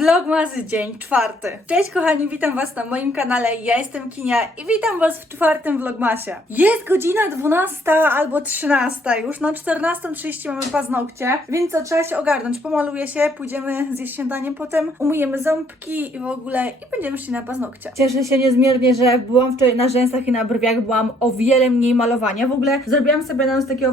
Vlogmas dzień czwarty. Cześć kochani, witam was na moim kanale. Ja jestem Kinia i witam was w czwartym Vlogmasie. Jest godzina 12 albo 13 już, na 14.30 mamy paznokcie, więc co, trzeba się ogarnąć. Pomaluję się, pójdziemy zjeść śniadanie, potem umyjemy ząbki i w ogóle i będziemy szli na paznokcie. Cieszę się niezmiernie, że byłam wczoraj na rzęsach i na brwiach, byłam o wiele mniej malowania. W ogóle zrobiłam sobie na nos takiego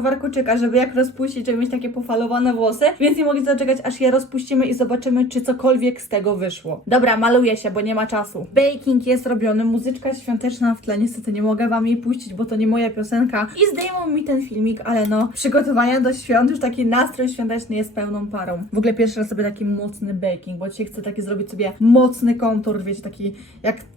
warkoczyka, żeby jak rozpuścić, żeby mieć takie pofalowane włosy, więc nie mogę zaczekać, aż je rozpuścimy i zobaczymy, czy cokolwiek z tego wyszło. Dobra, maluję się, bo nie ma czasu. Baking jest robiony, muzyczka świąteczna w tle, niestety nie mogę wam jej puścić, bo to nie moja piosenka i zdejmą mi ten filmik, ale no, przygotowania do świąt, już taki nastrój świąteczny jest pełną parą. W ogóle pierwszy raz sobie taki mocny baking, bo dzisiaj chcę taki zrobić sobie mocny kontur, wiecie, taki jak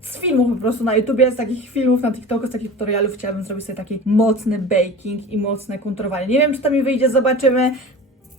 z filmów po prostu na YouTubie, z takich filmów na TikToku, z takich tutorialów chciałabym zrobić sobie taki mocny baking i mocne konturowanie. Nie wiem, czy to mi wyjdzie, zobaczymy.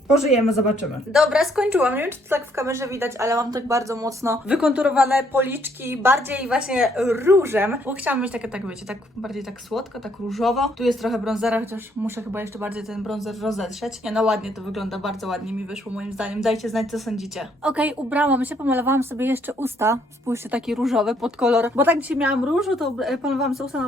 Pożyjemy, zobaczymy. Dobra, skończyłam. Nie wiem, czy to tak w kamerze widać, ale mam tak bardzo mocno wykonturowane policzki, bardziej właśnie różem, bo chciałam mieć takie, tak wiecie, tak bardziej tak słodko, tak różowo. Tu jest trochę bronzera, chociaż muszę chyba jeszcze bardziej ten bronzer rozetrzeć. Nie no, ładnie to wygląda, bardzo ładnie mi wyszło moim zdaniem. Dajcie znać, co sądzicie. Okej, ubrałam się, pomalowałam sobie jeszcze usta. Spójrzcie, taki różowy pod kolor, bo tak dzisiaj miałam różu, to pomalowałam sobie usta na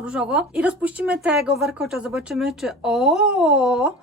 różowo. I rozpuścimy tego warkocza, zobaczymy, czy... O!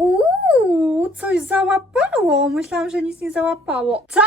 Uuu, coś załapało. Myślałam, że nic nie załapało. Co?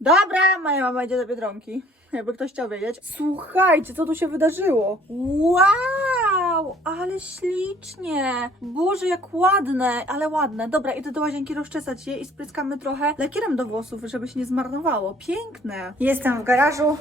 Dobra, moja mama idzie do Biedronki. Jakby ktoś chciał wiedzieć. Słuchajcie, co tu się wydarzyło? Wow, ale ślicznie. Boże, jak ładne, ale ładne. Dobra, idę do łazienki rozczesać je i spryskamy trochę lakierem do włosów, żeby się nie zmarnowało. Piękne. Jestem w garażu.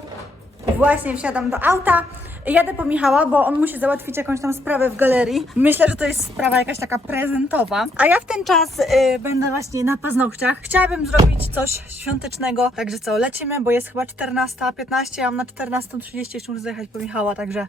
Właśnie wsiadam do auta. Jadę po Michała, bo on musi załatwić jakąś tam sprawę w galerii. Myślę, że to jest sprawa jakaś taka prezentowa. A ja w ten czas y, będę właśnie na paznokciach. Chciałabym zrobić coś świątecznego. Także co, lecimy, bo jest chyba 14.15, ja mam na 14.30 jeszcze muszę zajechać po Michała, także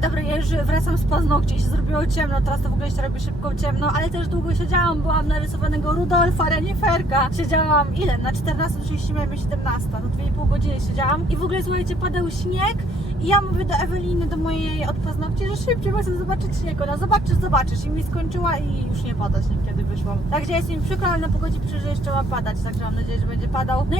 Dobra, ja już wracam z i się zrobiło ciemno, teraz to w ogóle się robi szybko ciemno, ale też długo siedziałam, byłam narysowanego Rudolfa, Reniferka. Siedziałam ile? Na 14.30 miałem 17, no 2,5 godziny siedziałam i w ogóle słuchajcie, padał śnieg i ja mówię do Eweliny, do mojej od paznokci, że szybciej, bo chcę zobaczyć śnieg. Ona zobaczysz, zobaczysz i mi skończyła i już nie pada śnieg, kiedy wyszłam. Także jest mi przykro, ale na pogodzie pisze, że jeszcze ma padać, także mam nadzieję, że będzie padał. No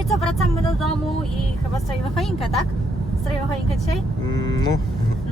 i co, wracamy do domu i chyba strojemy choinkę, tak? Strojemy choinkę dzisiaj? Mm, No,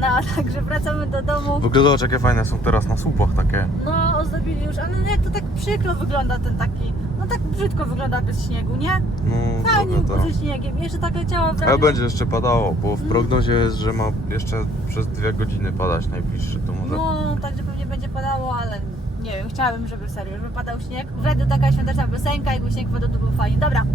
No, także wracamy do domu. w ogóle zobacz jakie fajne są teraz na słupach takie. No, ozdobili już, ale no jak to tak przykro wygląda ten taki, no tak brzydko wygląda bez śniegu, nie? No, Fajnie trochę tak. ze śniegiem, jeszcze takie ciała w Ale będzie jeszcze padało, bo w prognozie jest, że ma jeszcze przez dwie godziny padać najbliższy, to może... No, także pewnie będzie padało, ale nie wiem, chciałabym, żeby serio, żeby padał śnieg. Wtedy taka świąteczna piosenka, jakby śnieg padał, to był fajnie. Dobra,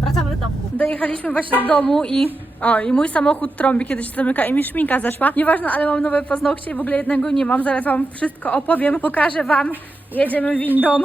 wracamy do domku. Dojechaliśmy właśnie do domu i... O, i mój samochód trąbi, kiedy się zamyka i mi szminka zeszła. Nieważne, ale mam nowe paznokcie i w ogóle jednego nie mam. Zaraz wam wszystko opowiem, pokażę wam. Jedziemy windą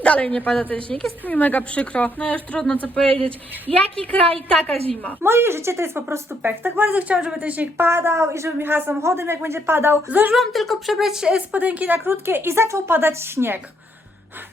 i dalej nie pada ten śnieg. Jest mi mega przykro. No już trudno co powiedzieć. Jaki kraj, taka zima. Moje życie to jest po prostu pech. Tak bardzo chciałam, żeby ten śnieg padał i żebym jechała samochodem, jak będzie padał. Zdążyłam tylko przebrać e, spodenki na krótkie i zaczął padać śnieg.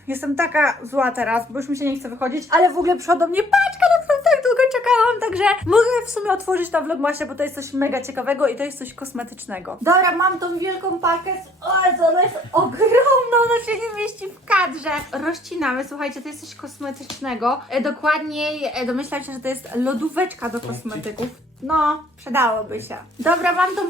Jestem taka zła teraz, bo już mi się nie chce wychodzić, ale w ogóle przyszła do mnie paczka, na którą tak długo czekałam, także mogę w sumie otworzyć na vlogmasie, bo to jest coś mega ciekawego i to jest coś kosmetycznego. Dobra, mam tą wielką pakę, o Jezu, ona jest ogromna, ona się nie mieści w kadrze. Rozcinamy, słuchajcie, to jest coś kosmetycznego, e, dokładniej e, domyślam się, że to jest lodóweczka do kosmetyków. No, przydałoby się. Dobra, mam tą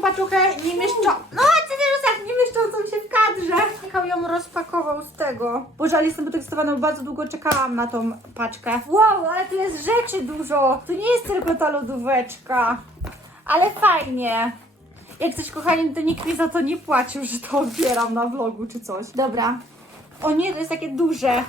paczuchę nie mieszczą... No, ty rzucasz? Nie mieszczącą się w kadrze. Michał ją rozpakował z tego. Boże, ale jestem potekstowana, bo bardzo długo czekałam na tą paczkę. Wow, ale tu jest rzeczy dużo. To nie jest tylko ta lodóweczka. Ale fajnie. Jak coś, kochani, to nikt mi za to nie płacił, że to odbieram na vlogu czy coś. Dobra. O nie, to jest takie duże.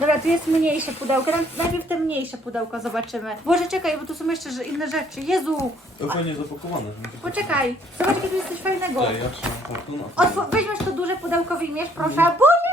Dobra, tu jest mniejsze pudełko. Naj- Najpierw te mniejsze pudełko zobaczymy. Boże, czekaj, bo tu są jeszcze że inne rzeczy. Jezu, To fajnie zapakowane. poczekaj. Zobacz, jakie tu jest coś fajnego. Ja trzymam karton, a Otw- weźmiesz to duże pudełko, wyjmiesz, proszę. Boże,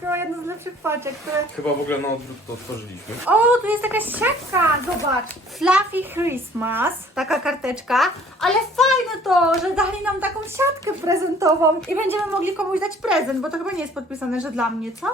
chyba jedno z lepszych paczek, które... Chyba w ogóle na odwrót to otworzyliśmy. O, tu jest taka siatka, zobacz. Fluffy Christmas, taka karteczka. Ale fajne to, że dali nam taką siatkę prezentową i będziemy mogli komuś dać prezent, bo to chyba nie jest podpisane, że dla mnie, co?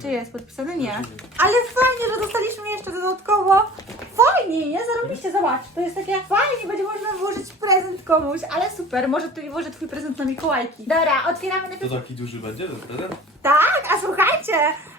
Czy jest podpisane? Nie. Ale fajnie, że dostaliśmy jeszcze dodatkowo. Fajnie, nie? Zarobiście, zobacz. To jest takie fajnie, będzie można włożyć prezent komuś, ale super. Może tu włożę twój prezent na Mikołajki. Dobra, otwieramy to najpierw taki duży będzie ten prezent? tak, a słuchajcie,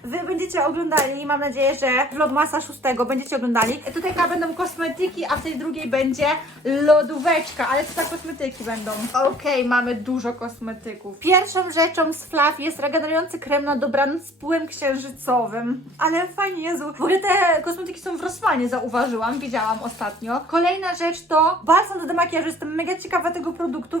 wy będziecie oglądali, mam nadzieję, że vlogmasa 6 będziecie oglądali. Tutaj będą kosmetyki, a w tej drugiej będzie lodóweczka, ale co za kosmetyki będą? Okej, mamy dużo kosmetyków. Pierwszą rzeczą z Fluff jest regenerujący krem na dobranoc z pyłem księżycowym. Ale fajnie, Jezu. W ogóle te kosmetyki są w Rossmanie, zauważyłam, widziałam ostatnio. Kolejna rzecz to balsam do demakijażu. Jestem mega ciekawa tego produktu.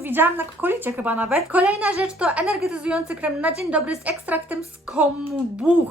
Widziałam na kokolicie chyba nawet. Kolejna rzecz to energetyzujący krem na dzień dobry z ekstraktem z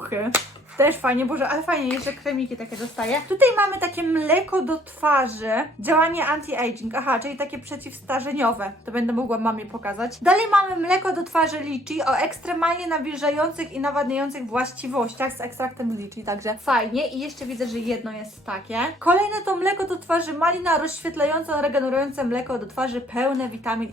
kombuchy. Też fajnie, Boże, ale fajnie, jeszcze kremiki takie dostaję. Tutaj mamy takie mleko do twarzy, działanie anti-aging, aha, czyli takie przeciwstarzeniowe. To będę mogła mamie pokazać. Dalej mamy mleko do twarzy lichi o ekstremalnie nawilżających i nawadniających właściwościach z ekstraktem lichi, także fajnie. I jeszcze widzę, że jedno jest takie. Kolejne to mleko do twarzy malina rozświetlające, regenerujące mleko do twarzy pełne witamin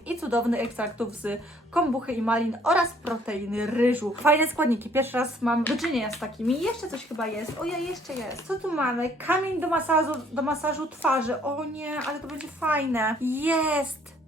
i cudownych ekstraktów z kombuchy i malin oraz proteiny ryżu. Fajne składniki. Pierwszy raz mam do czynienia z takimi. Jeszcze coś chyba jest. Ojej, jeszcze jest. Co tu mamy? Kamień do masażu, do masażu twarzy. O nie, ale to będzie fajne. Jest!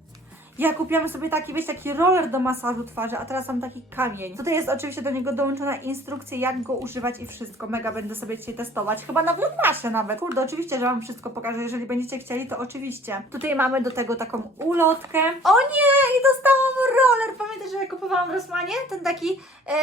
Ja kupiłam sobie taki, wiecie, taki roller do masażu twarzy, a teraz mam taki kamień. Tutaj jest oczywiście do niego dołączona instrukcja, jak go używać i wszystko. Mega będę sobie dzisiaj testować. Chyba na vlogmasie nawet. Kurde, oczywiście, że Wam wszystko pokażę. Jeżeli będziecie chcieli, to oczywiście. Tutaj mamy do tego taką ulotkę. O nie! I dostałam roller! Pamiętasz, że ja kupowałam w Rosmanie? Ten taki, e,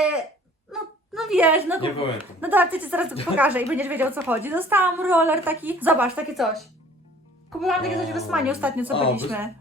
no, no wiesz, no Nie pamiętam. no dobra, to ci zaraz pokażę i będziesz wiedział o co chodzi. Dostałam roller taki, zobacz, takie coś. Kupowałam takie coś w Rosmanie ostatnio, co O, byliśmy.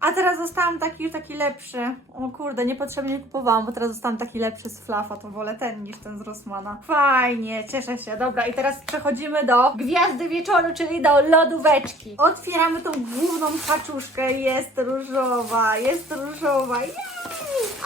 A teraz dostałam taki taki lepszy. O kurde, niepotrzebnie kupowałam, bo teraz dostałam taki lepszy z Flafa, to wolę ten niż ten z Rossmana. Fajnie, cieszę się. Dobra, i teraz przechodzimy do gwiazdy wieczoru, czyli do lodóweczki. Otwieramy tą główną paczuszkę. Jest różowa, jest różowa. Jej!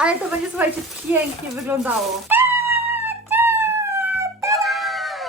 Ale to będzie, słuchajcie, pięknie wyglądało.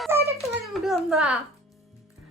Zobacz, jak to będzie wygląda.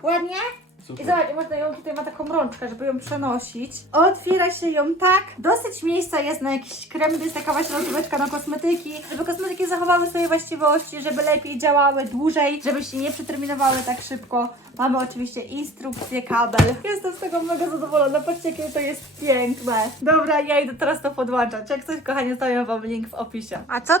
Ładnie? I Super. zobacz, można ją tutaj ma taką rączkę, żeby ją przenosić. Otwiera się ją tak. Dosyć miejsca jest na jakiś krem, to jest taka właśnie lodóweczka na kosmetyki, żeby kosmetyki zachowały swoje właściwości, żeby lepiej działały dłużej, żeby się nie przeterminowały tak szybko. Mamy oczywiście instrukcję, kabel. Jestem z tego mega zadowolona, patrzcie jakie to jest piękne. Dobra, ja idę teraz to podłączać. Jak coś, kochani, zostawiam Wam link w opisie. A co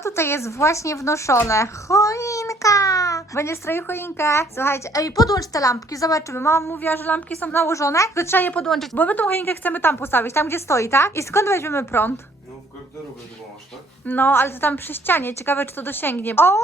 tutaj jest właśnie wnoszone? Choinka! Będzie stroił choinkę. Słuchajcie, ej, podłącz te lampki, zobaczymy. Mama mówiła, że lampki są nałożone, tylko trzeba je podłączyć, bo my tą choinkę chcemy tam postawić, tam gdzie stoi, tak? I skąd weźmiemy prąd? No w garderobie chyba masz, tak? No, ale to tam przy ścianie. Ciekawe, czy to dosięgnie. O,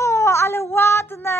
ale ładne!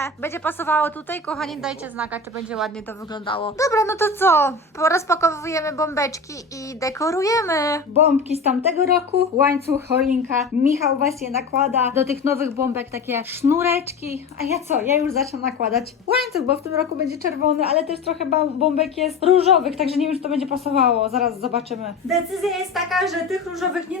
Będzie pasowało tutaj, kochani, dajcie znaka, czy będzie ładnie to wyglądało. Dobra, no to co? Rozpakowujemy bombeczki i dekorujemy. Bombki z tamtego roku, łańcuch, choinka. Michał właśnie nakłada do tych nowych bombek takie sznureczki. A ja co? Ja już zacznę nakładać łańcuch, bo w tym roku będzie czerwony, ale też trochę bom- bombek jest różowych, także nie wiem, czy to będzie pasowało. Zaraz zobaczymy. Decyzja jest taka, że tych różowych nie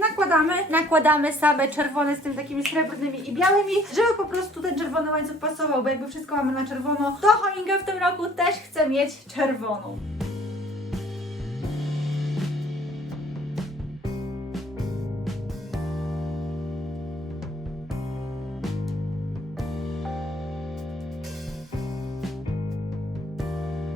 nakładamy. Nakładamy same czerwone z tymi takimi srebrnymi i białymi, żeby po prostu ten czerwony łańcuch pasował, bo jakby wszystko mamy na czerwono, to choinkę w tym roku też chcę mieć czerwoną.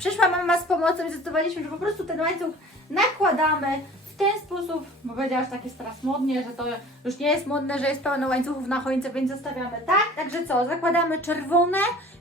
Przyszła mama z pomocą i zdecydowaliśmy, że po prostu ten łańcuch nakładamy w ten sposób, bo powiedziała, że tak jest teraz modnie, że to już nie jest modne, że jest pełno łańcuchów na choince, więc zostawiamy tak. Także co, zakładamy czerwone,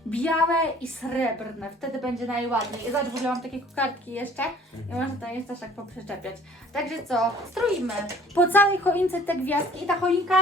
białe i srebrne, wtedy będzie najładniej. I zobacz, w ogóle mam takie kokardki jeszcze i można jest też tak poprzyczepiać. Także co, stroimy po całej choince te gwiazdki i ta choinka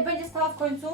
y, będzie stała w końcu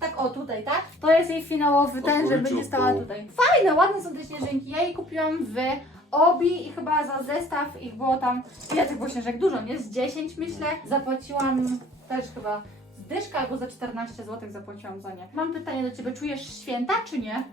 tak o tutaj, tak? To jest jej finałowy ten, że będzie stała tutaj. Fajne, ładne są te śnieżynki. Ja je kupiłam w Obi i chyba za zestaw ich było tam, ile tych było śnieżek? Dużo, nie? Z 10 myślę. Zapłaciłam też chyba z dyszka albo za 14 zł zapłaciłam za nie. Mam pytanie do Ciebie, czujesz święta czy nie?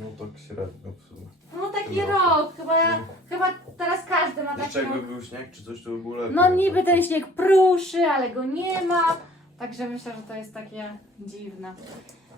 No tak średnio w sumie. No taki No. rok, chyba, No. chyba teraz każdy ma taki Jeszcze jakby rok. był śnieg czy coś, to by było lepiej. No niby ten śnieg pruszy, ale go nie ma. Także myślę, że to jest takie dziwne.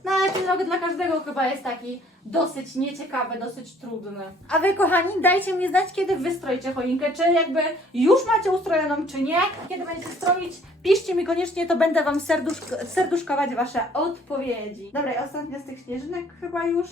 No ale ten rok dla każdego chyba jest taki dosyć nieciekawy, dosyć trudny. A wy kochani, dajcie mi znać, kiedy wy stroicie choinkę, czy jakby już macie ustrojoną, czy nie. Kiedy będziecie stroić, piszcie mi koniecznie, to będę wam serduszk serduszkować wasze odpowiedzi. Dobra, i ostatnia z tych śnieżynek chyba już.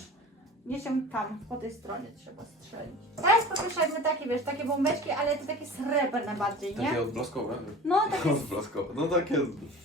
Nie się tam, po tej stronie trzeba strzelić. Teraz poproszajmy takie, wiesz, takie bombeczki, ale to takie srebrne bardziej, nie? Takie odblaskowe. No takie, Odblaskowe. No takie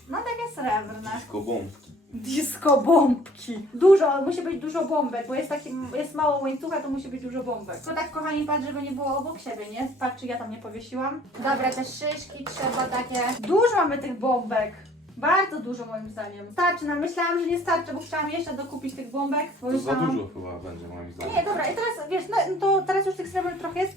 no takie srebrne. skobombki. Disco bombki. Dużo, musi być dużo bombek, bo jest taki, jest mało łańcucha, to musi być dużo bombek. To tak kochani, patrz, żeby nie było obok siebie, nie? Patrz, czy ja tam nie powiesiłam. Dobra, te szyszki trzeba takie... Dużo mamy tych bombek. Bardzo dużo moim zdaniem. Starczy nam. Myślałam, że nie starczy, bo chciałam jeszcze dokupić tych bombek. Bo To za myślałam- dużo chyba będzie moim zdaniem. Nie, dobra, i teraz wiesz, no, to teraz już tych srebrnych trochę jest,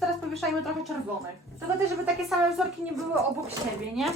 teraz powieszajmy trochę czerwonych. Tylko też, żeby takie same wzorki nie były obok siebie, nie?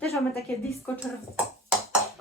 Też mamy takie disco czerwone.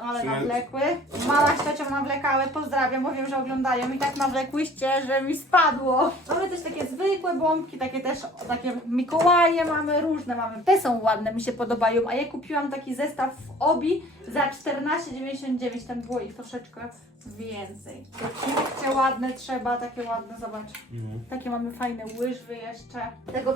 Ale sumie- nawlekły. Mama z ciocią nawlekały, pozdrawiam, bo wiem, że oglądają i tak nawlekłyście, że mi spadło. Mamy też takie zwykłe bombki, takie też, takie Mikołaje mamy, różne mamy. Te są ładne, mi się podobają, a ja kupiłam taki zestaw w Obi za 14,99, tam było ich troszeczkę więcej. Takie ładne trzeba, takie ładne, zobacz. No. Takie mamy fajne łyżwy jeszcze. Tego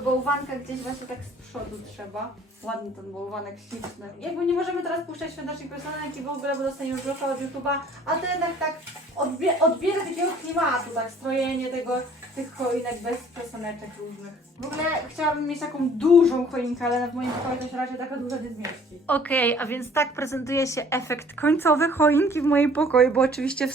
bałwanka gdzieś właśnie tak z przodu trzeba. Ładny ten bałwanek śliczny. Jakby nie możemy teraz puszczać świątecznych piosenek i w ogóle, bo dostaniemy bloka od YouTube'a, a to jednak tak odbie odbiera takiego klimatu, tak strojenie tego, tych choinek bez pioseneczek różnych. W ogóle chciałabym mieć taką dużą choinkę, ale w moim pokoju to się raczej taka duża nie zmieści. Okej, a więc tak prezentuje się efekt końcowy choinki w moim pokoju, bo oczywiście w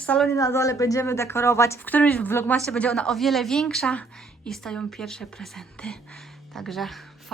salonie na dole będziemy dekorować. W którymś vlogmasie będzie ona o wiele większa i stoją pierwsze prezenty. Także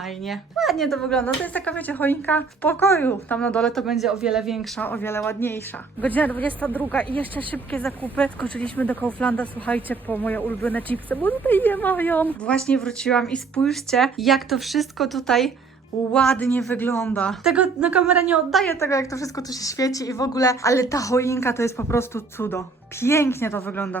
fajnie. Ładnie to wygląda. To jest taka, wiecie, choinka w pokoju. Tam na dole to będzie o wiele większa, o wiele ładniejsza. Godzina 22 i jeszcze szybkie zakupy. Skoczyliśmy do Kauflanda, słuchajcie, po moje ulubione chipsy, bo tutaj je mają. Właśnie wróciłam i spójrzcie, jak to wszystko tutaj ładnie wygląda. Tego, no kamera nie oddaje tego, jak to wszystko tu się świeci i w ogóle, ale ta choinka to jest po prostu cudo. Pięknie to wygląda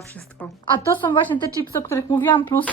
wszystko. A to są właśnie te chipsy, o których mówiłam, plus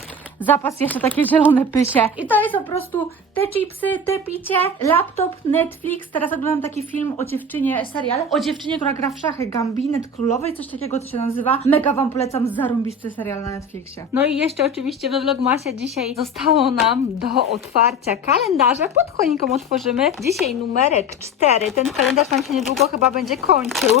zapas jeszcze takie zielone pysie. I to jest po prostu te chipsy, te picie, laptop, Netflix. Teraz oglądam taki film o dziewczynie, serial, o dziewczynie, która gra w szachy, Gambinet Królowej, coś takiego to się nazywa. Mega wam polecam, zarąbisty serial na Netflixie. No i jeszcze oczywiście we Vlogmasie dzisiaj zostało nam do otwarcia kalendarza. Pod choinką otworzymy. Dzisiaj numerek 4. Ten kalendarz nam się niedługo chyba będzie kończył.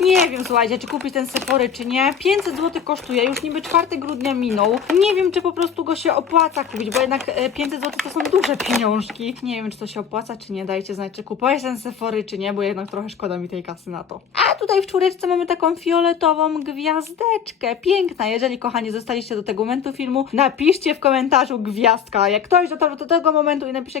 Nie wiem, słuchajcie, czy kupić ten Sephory, czy nie. 500 zł kosztuje, już niby 4 grudnia minął. Nie wiem, czy po prostu go się opłaca kupić, bo jednak e, 500 zł to są duże pieniążki. Nie wiem, czy to się opłaca, czy nie. Dajcie znać, czy kupować ten Sephory, czy nie, bo jednak trochę szkoda mi tej kasy na to. A tutaj w czwóreczce mamy taką fioletową gwiazdeczkę. Piękna. Jeżeli, kochani, zostaliście do tego momentu filmu, napiszcie w komentarzu gwiazdka. Jak ktoś dotarł do tego momentu i napisze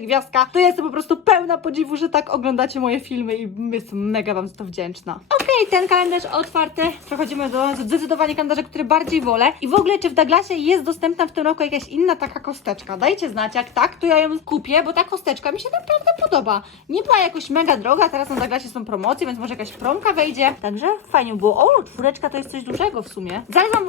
gwiazdka, to jestem po prostu pełna podziwu, że tak oglądacie moje filmy i jestem mega Wam za to wdzięczna. Okej, ten kalendarz otwarty. Przechodzimy do zdecydowanie kalendarza, który bardziej wolę. I w ogóle, czy w Douglasie jest dostępna w tym roku jakaś inna taka kosteczka? Dajcie znać, jak tak, to ja ją kupię, bo ta kosteczka mi się naprawdę podoba. Nie była jakoś mega droga, teraz na Douglasie są promocje, więc może jakaś promka wejdzie. Także fajnie było. O, czwóreczka to jest coś dużego w sumie. Zaraz Wam w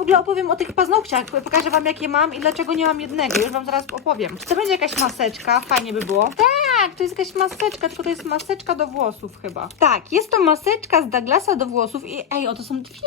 ogóle opowiem o tych paznokciach. Pokażę Wam, jakie mam i dlaczego nie mam jednego. Już Wam zaraz opowiem. Czy to będzie jakaś maseczka? Fajnie by było. Tak, to jest jakaś maseczka, tylko to jest maseczka do włosów chyba. Tak, jest to maseczka z Douglasa do włosów i ej, o to są dwie.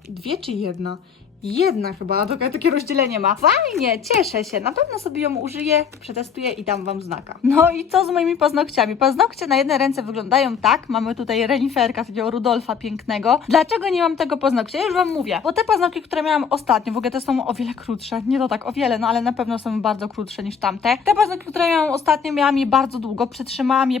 Dwie czy jedna? Jedna chyba, takie, takie rozdzielenie ma. Fajnie, cieszę się. Na pewno sobie ją użyję, przetestuję i dam Wam znaka. No i co z moimi paznokciami? Paznokcie na jednej ręce wyglądają tak. Mamy tutaj reniferka, takiego Rudolfa pięknego. Dlaczego nie mam tego paznokcia? Ja już Wam mówię. Bo te paznokcie, które miałam ostatnio, w ogóle te są o wiele krótsze. Nie to tak o wiele, no ale na pewno są bardzo krótsze niż tamte. Te paznokcie, które miałam ostatnio, miałam je bardzo długo. Przetrzymałam je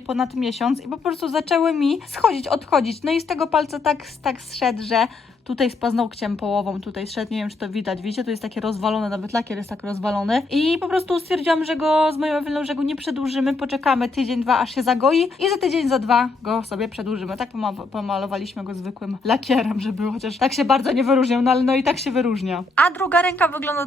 ponad miesiąc i po prostu zaczęły mi schodzić, odchodzić. No i z tego palca tak, tak zszedł, że tutaj z paznokciem połową tutaj zszedł, nie wiem czy to widać, widzicie, tu jest takie rozwalone, nawet lakier jest tak rozwalony i po prostu stwierdziłam, że go z moją Eweliną, że go nie przedłużymy, poczekamy tydzień, dwa, aż się zagoi i za tydzień, za dwa go sobie przedłużymy. Tak poma- pomalowaliśmy go zwykłym lakierem, żeby chociaż tak się bardzo nie wyróżniał, no ale no i tak się wyróżnia. A druga ręka wygląda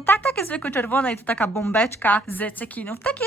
tak, takie zwykłe czerwone i to taka bombeczka z cekinów, takie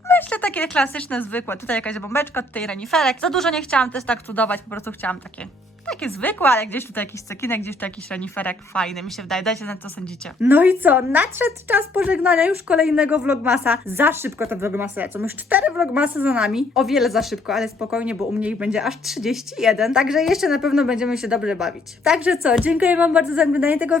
Myślę takie klasyczne, zwykłe. Tutaj jakaś bombeczka, tutaj reniferek. Za dużo nie chciałam też tak cudować, po prostu chciałam takie takie zwykłe, ale gdzieś tutaj jakiś cekinek, gdzieś tu jakiś reniferek fajny, mi się wydaje. Dajcie znać, co sądzicie. No i co? Nadszedł czas pożegnania już kolejnego vlogmasa. Za szybko te vlogmasy lecą. Już cztery vlogmasy za nami. O wiele za szybko, ale spokojnie, bo u mnie ich będzie aż 31. Także jeszcze na pewno będziemy się dobrze bawić. Także co? Dziękuję Wam bardzo za oglądanie tego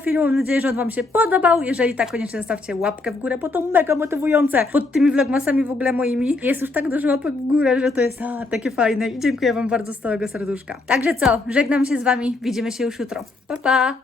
filmu. Mam nadzieję, że on Wam się podobał. Jeżeli tak, koniecznie zostawcie łapkę w górę, bo to mega motywujące. Pod tymi vlogmasami w ogóle moimi jest już tak dużo łapek w górę, że to jest a, takie fajne. I dziękuję Wam bardzo z całego serduszka. Także co? Żegnam się z Wami. Widzimy się już jutro. Pa, pa!